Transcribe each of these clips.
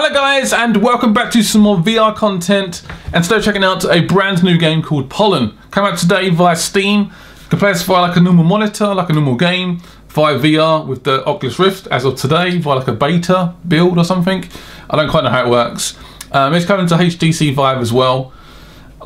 Hello guys and welcome back to some more VR content and today we're checking out a brand new game called Pollen. Come out today via Steam. You can play this via like a normal monitor, like a normal game, via VR with the Oculus Rift as of today, via like a beta build or something. I don't quite know how it works. Um, it's coming to HTC Vive as well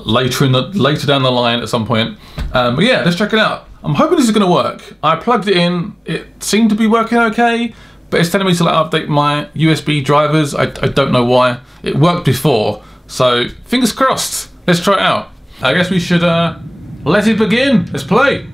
later in the later down the line at some point. Um, but yeah, let's check it out. I'm hoping this is going to work. I plugged it in. It seemed to be working okay, but it's telling me to like, update my USB drivers. I, I don't know why. It worked before, so fingers crossed. Let's try it out. I guess we should uh, let it begin. Let's play.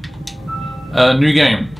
Uh, new game.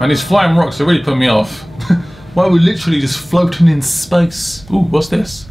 And these flying rocks are really putting me off. why we're we literally just floating in space? Ooh, what's this?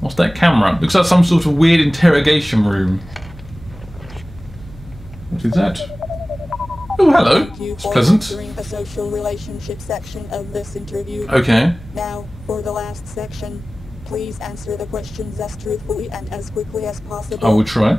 What's that camera? Looks like some sort of weird interrogation room. What is that? Oh, hello. It's pleasant. During the social relationship section of this interview. Okay. Now, for the last section, please answer the questions as truthfully and as quickly as possible. I will try.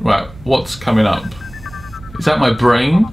Right, what's coming up? Is that my brain?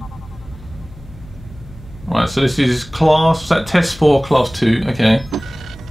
Right, so this is class, is that test 4, class 2, okay.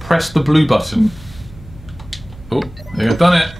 Press the blue button. Oh, there I've done it.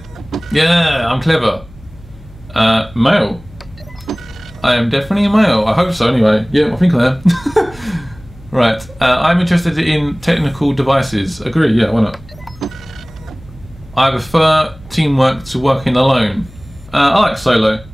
Yeah, I'm clever. Uh, male. I am definitely a male. I hope so anyway. Yeah, I think I am. right, uh, I'm interested in technical devices. Agree, yeah, why not? I prefer teamwork to working alone. Uh, I like solo.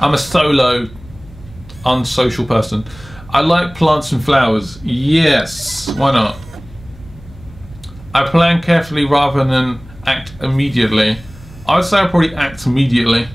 I'm a solo, unsocial person. I like plants and flowers. Yes, why not? I plan carefully rather than act immediately. I would say I probably act immediately.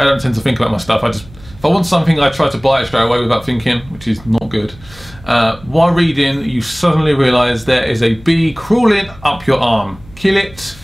I don't tend to think about my stuff. I just, if I want something, I try to buy it straight away without thinking, which is not good. Uh, while reading, you suddenly realise there is a bee crawling up your arm. Kill it,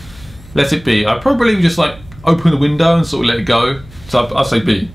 let it be. I probably just like open the window and sort of let it go. So I, I say bee.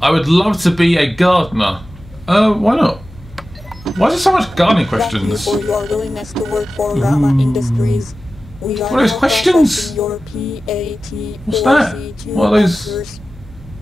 I would love to be a gardener. Uh, why not? Why is there so much gardening questions? Thank you for your willingness to work for Rama Industries. We What are those questions? Your What's that? What are those-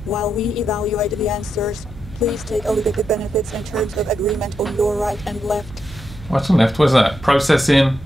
While we evaluate the answers, please take a look at the benefits and terms of agreement on your right and left. What's on left? Where's that? Processing.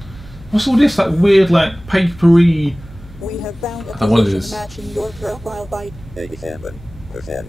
What's all this? That weird, like, papery. We have found a I know what it position matching your profile by 87%.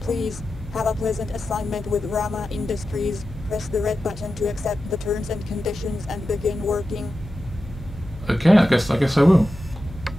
Please have a pleasant assignment with Rama Industries. Press the red button to accept the terms and conditions and begin working. Okay, I guess I guess I will.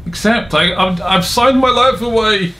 Except I I've, I've signed my life away.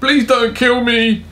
Please don't kill me.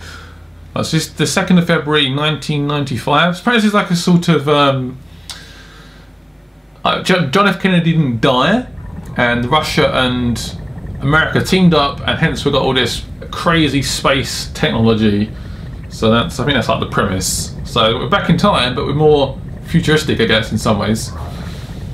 That's just the second of February, 1995. Suppose it's like a sort of um. Uh, John John F. Kennedy didn't die, and Russia and America teamed up, and hence we got all this crazy space technology. So that's I think that's like the premise. So we're back in time, but we're more futuristic, I guess, in some ways.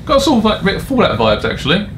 Got sort of like a bit of Fallout vibes actually.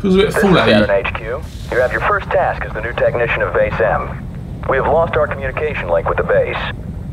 Feels a bit Fallout HQ. You have your first task as the new technician of Base M. We have lost our communication link with the base.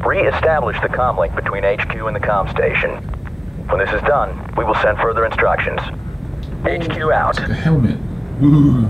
Re-establish the comm link between HQ and the comm station. When this is done, we will send further instructions. HQ out. A helmet. Ooh.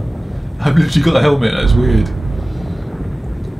I've literally got a helmet, that's weird.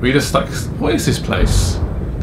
We just like what is this place?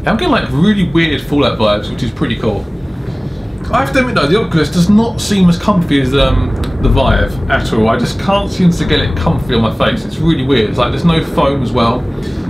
I'm getting like really weird Fallout vibes, which is pretty cool. I have to admit though, the Oculus does not seem as comfy as um, the Vive at all. I just can't seem to get it comfy on my face. It's really weird. It's like there's no foam as well.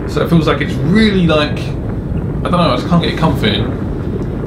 So it feels like it's really like I don't know, I just can't get it comfy.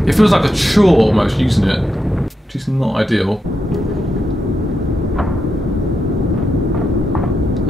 It feels like a chore almost using it. Which is not ideal.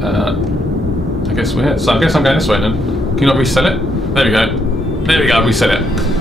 Uh, I guess we're here. So I guess I'm going this way then. Can you not reset it? There we go. There we go, reset it.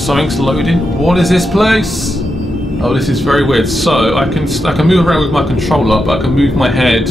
Something's loading. What is this place? Oh, this is very weird. So I can I can move around with my controller, but I can move my head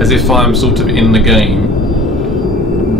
as if I'm sort of in the game.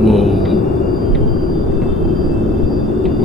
Whoa.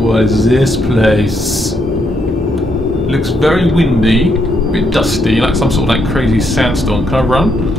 What is this place? Looks very windy, a bit dusty, like some sort of like crazy sandstorm. Can I run?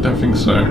Don't think so.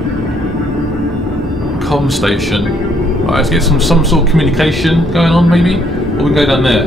Com station. Let's get some some sort of communication going on, maybe, or we can go down there.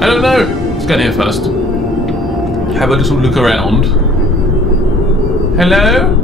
I don't know. Let's go in here first. Have a little look around. Hello.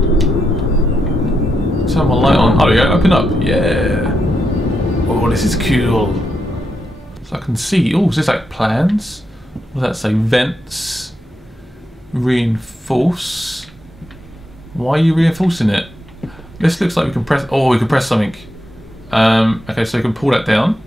Turn my light on. Oh, yeah. Open up. Yeah. Oh, this is cool. So I can see. Oh, is this like plans? What does that say? Vents. Reinforce. Why are you reinforcing it? This looks like we can press. Oh, we can press something. Um, okay, so we can pull that down.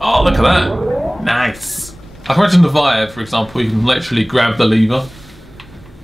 Oh, look at that. Nice. I can imagine the Vive, for example, you can literally grab the lever.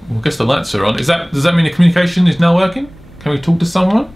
Well, I guess the lights are on. Is that Does that mean the communication is now working? Can we talk to someone?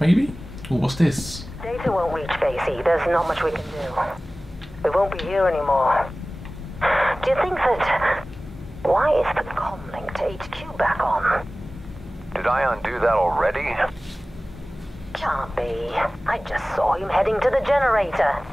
Maybe? Oh, what's this? Data won't reach Basie. There's not much we can do. We won't be here anymore. Do you think that... Why is the comlink to HQ back on? Did I undo that already? Can't be. I just saw him heading to the generator.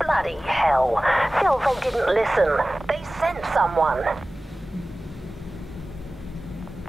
Bloody hell. Phil, they didn't listen. They sent someone.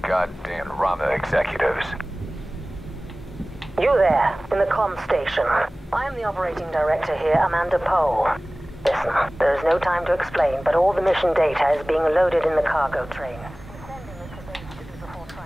Goddamn Rama executives. You there, in the comm station. I am the operating director here, Amanda Poe. Listen, there is no time to explain, but all the mission data is being loaded in the cargo train.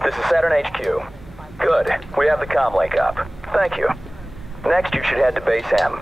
This is Saturn HQ. Good. We have the comm link up. Thank you. Next, you should head to Base M.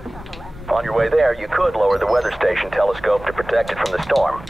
On your way there, you could lower the weather station telescope to protect it from the storm.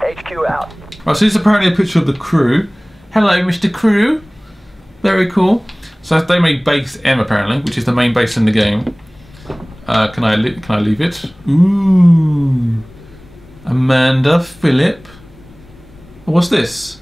HQ out. Right, so this is apparently a picture of the crew. Hello, Mr. Crew. Very cool. So they made base M apparently, which is the main base in the game. Uh, can I can I leave it? Ooh, Amanda Phillip. What's this?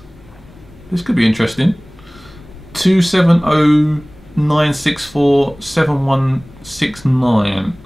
This could be interesting. Two seven zero nine six four seven one six nine.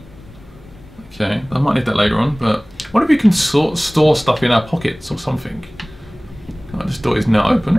Okay, I might need that later on, but what if we can sort, store stuff in our pockets or something? Oh, this door is now open.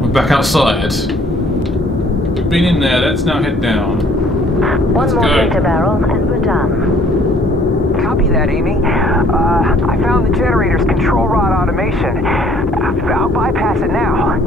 We're back outside. We've been in there, let's now head down. One more go. data barrel, and we're done. Copy that, Amy. Uh, I found the generator's control rod automation. I'll bypass it now.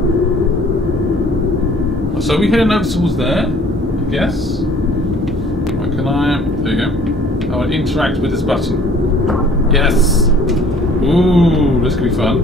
So we heading over towards there, I guess. Right, can I? There you go. I want to interact with this button. Yes. Ooh, this could be fun.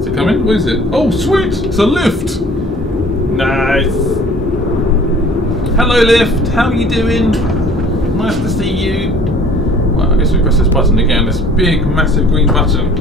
Is it coming? What is it? Oh, sweet! It's a lift. Nice. Hello, lift. How are you doing? Nice to see you. Well, I guess we press this button again. This big, massive green button.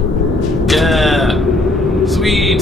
Yeah. Sweet.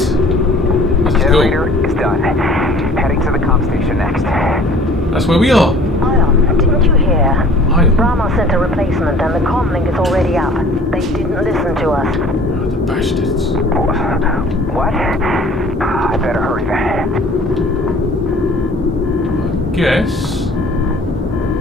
Cool. Generator is done. Heading to the comm station next. That's where we are. Ion, didn't you hear? Hi. Rama sent a replacement and the comlink is already up. They didn't listen to us. Oh, the bastards. What? I better hurry then. I guess.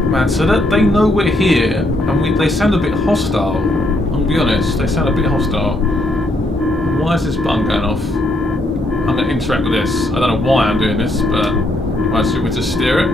Man, so that they know we're here, and we, they sound a bit hostile. I'll be honest, they sound a bit hostile. Why is this button going off? I'm going to interact with this. I don't know why I'm doing this, but I assume we to steer it,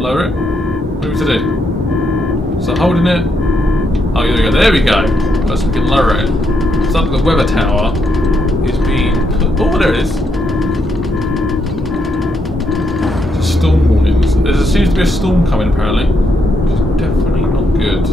lower it. What do we to do? So holding it. Oh, there we go. There we go. Plus we can lower it. It's the weather tower is being put. Oh, there it is. A storm warnings. There seems to be a storm coming apparently, which is definitely not good.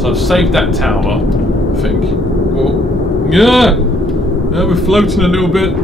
So I've saved that tower, I think. Well, yeah, yeah, we're floating a little bit.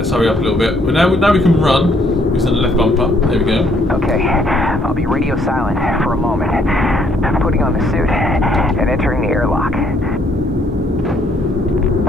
Right, let's hurry up a little bit. But now, now we can run. Using the left bumper. There we go. Okay, I'll be radio silent for a moment. I'm putting on the suit and entering the airlock.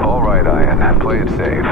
All right, Ian. Play it safe.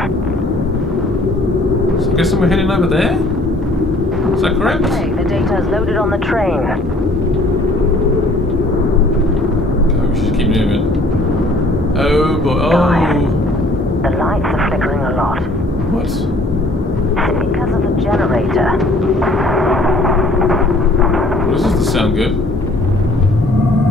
So I'm guessing we're heading over there. Is that correct? Hey, the data is loaded on the train. Okay, we should just keep moving. Oh boy. Oh. The lights are flickering a lot. What? Is because of the generator? Well, this doesn't sound good.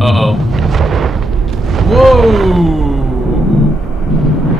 Uh oh. Whoa!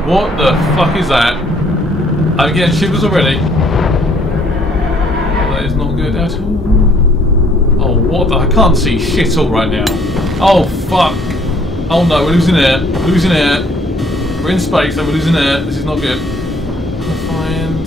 What the fuck is that? I'm getting shivers already. That is not good at all. Oh, what the? I can't see shit all right now. Oh, fuck. Oh no, we're losing air. Losing air. We're in space and we're losing air. This is not good.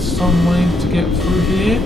Can some way to get through here?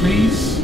Please?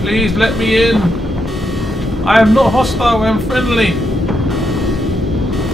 Please let me in. I am not hostile, I am friendly.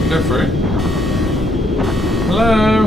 Go through. Hello?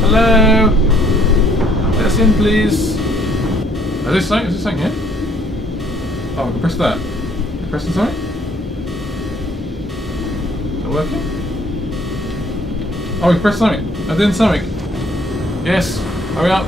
Hello? Let's in, please. Is this something? Is this something here? Oh, I can press that. Pressing something? Is it working? Oh, we pressed something. I did something. Yes. Hurry up.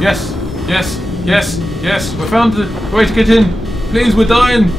Yes. Yes. Yes. Yes. We found the way to get in. Please, we're dying.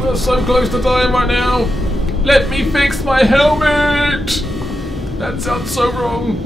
We're so close to dying right now. Let me fix my helmet. That sounds so wrong.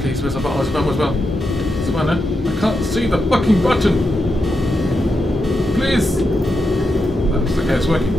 Please, where's the button? Where's the button? Where's the button? Button? Eh? I can't see the fucking button. Please. That's okay. It's working.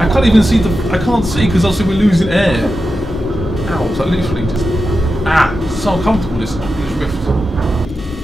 I can't even see the. I can't see because obviously we're losing air. So literally just. Ah! So uncomfortable this Oculus Rift.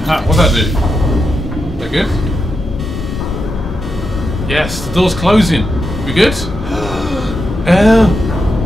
Ah! What's that do? That good? Yes, the door's closing. We good? air!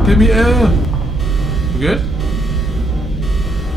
Give me air! We good?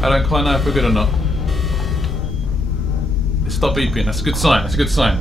I don't quite know if we're good or not. Stopped beeping. That's a good sign. That's a good sign.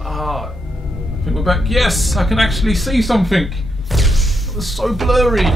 Ah, I think we're back. Yes, I can actually see something. It was so blurry.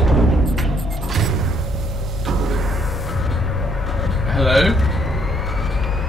Hello?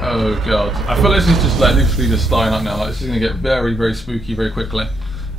Oh god. I feel like this is just like literally just starting up now. Like this is gonna get very, very spooky very quickly.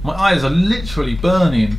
My eyes are literally burning.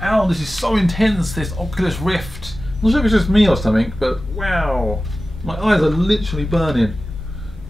Ow, this is so intense, this Oculus Rift. I'm not sure if it's just me or something, but wow. My eyes are literally burning.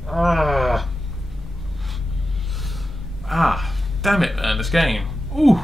Ah. Ah. Damn it, man, this game. Ooh.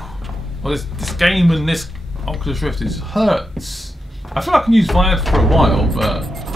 Well, this, this game and this Oculus Rift is hurts. I feel like I can use Vive for a while, but...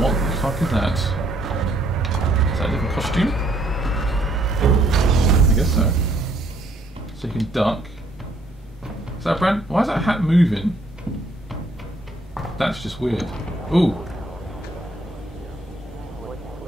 What the fuck is that? Is that a different costume? I guess so. So you can duck. Is that brand? Why is that hat moving? That's just weird. Ooh.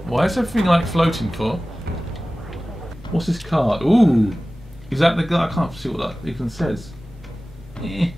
Why is everything like floating for? What's this card? Ooh. Is that the guy? I can't see what that even says. Eh.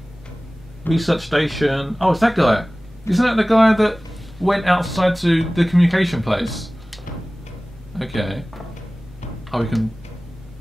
Research station. Oh, it's that guy. Isn't that the guy that went outside to the communication place? Okay. Oh, we can.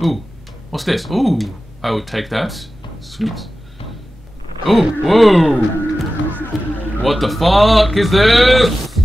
Ooh. What's this? Ooh. I will take that. Sweet. Ooh. Whoa. What the fuck is this?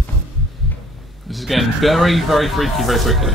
This is getting very, very freaky very quickly.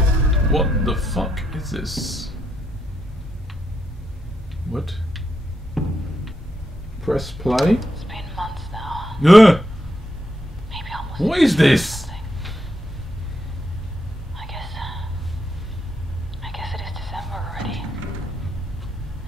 What the fuck is this? What? Press play. It's been months now. Yeah. What is this? I guess. Uh, I guess it is December already.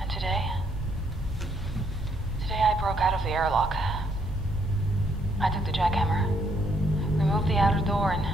And today. Today I broke out of the airlock. I took the jackhammer, removed the outer door, and.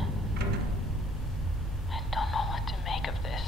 I don't know what to make of this.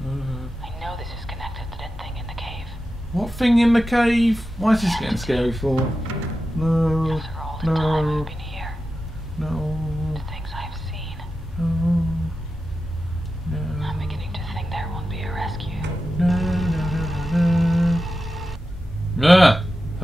Mm-hmm. I know this is connected to that thing in the cave. What thing in the cave? Why is this getting scary for? No. After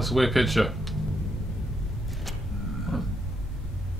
That's a weird picture.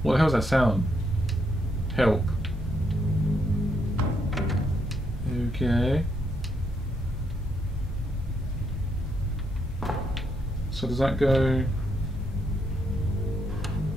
What the hell's that sound? Help. Okay. So does that go?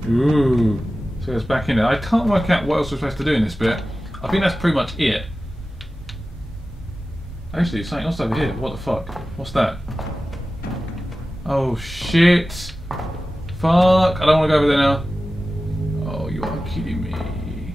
Ooh. So it's back in it. I can't work out what else we're supposed to do in this bit. I think that's pretty much it. Actually, something else over here. What the fuck? What's that? Oh shit. Fuck. I don't want to go over there now. Oh, you are kidding me.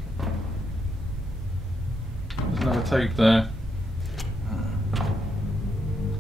There's another tape there.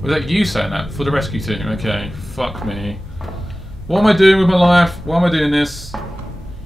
Was that you saying that? For the rescue team? Okay. Fuck me. What am I doing with my life? Why am I doing this?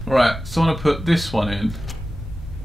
Right, so I want to put this one in.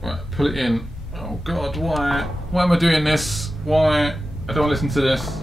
Right, put it in. Oh god, why? Why am I doing this? Why? I don't listen to this.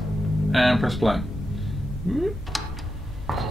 And press play.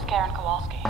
Karen Kowalski.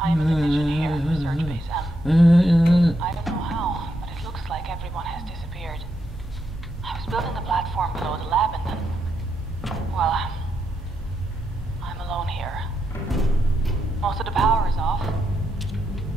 I am a division here Research Base M. I don't know how, but it looks like everyone has disappeared. I was building the platform below the lab and then... Well, I'm alone here. Most of the power is off.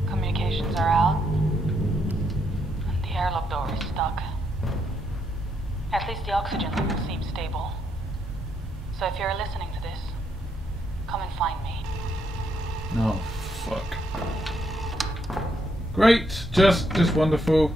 Communications are out. And the airlock door is stuck. At least the oxygen level seems stable. So if you're listening to this, come and find me. Oh, fuck. Great, just, just wonderful.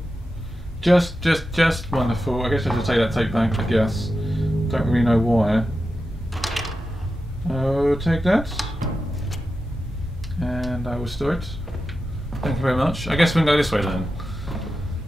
Just, just, just wonderful. I guess I should take that tape back, I guess. Don't really know why. I'll take that. And I will store it. Thank you very much. I guess we can go this way then.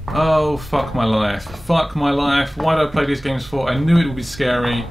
Oh, fuck my life. Fuck my life. Why do I play these games for? I knew it would be scary.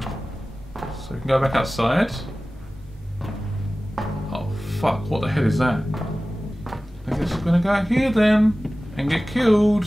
So we can go back outside. Fuck. What the hell is that? I guess we're gonna go here then. And get killed.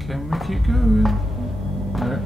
Can we keep going? No.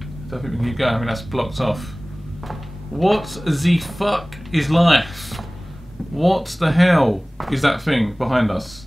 I don't think we can keep going. I mean, that's blocked off. What the fuck is life? What the hell is that thing behind us?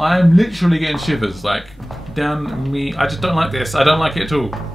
I'm literally getting shivers, like, down me. I just don't like this. I don't like it at all.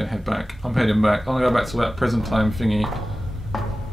Gonna head back. I'm heading back. I'm gonna go back to that present time thingy.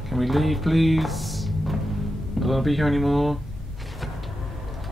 Can we leave, please? I don't want to be here anymore.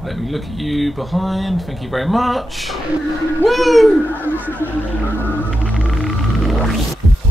Let me look at you behind. Thank you very much. Woo!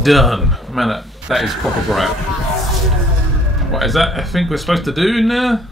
Done. Man, that, that is proper great. What is that I think we're supposed to do there?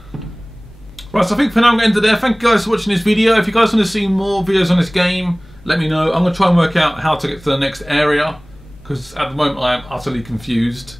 Right, so I think for now I'm going to end there. Thank you guys for watching this video. If you guys want to see more videos on this game, let me know. I'm going to try and work out how to get to the next area because at the moment I am utterly confused.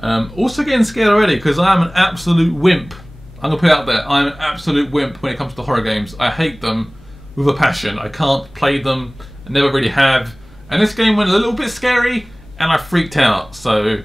Um, also getting scared already because I am an absolute wimp. I'm going to put it out there. I'm an absolute wimp when it comes to horror games. I hate them with a passion. I can't play them. I never really have. And this game went a little bit scary and I freaked out. So,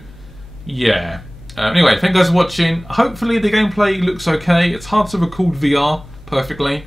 yeah. Um, anyway, thank you guys for watching. Hopefully the gameplay looks okay. It's hard to record VR perfectly.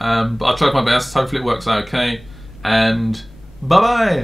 Um, but I tried my best. Hopefully it works out okay. And bye-bye.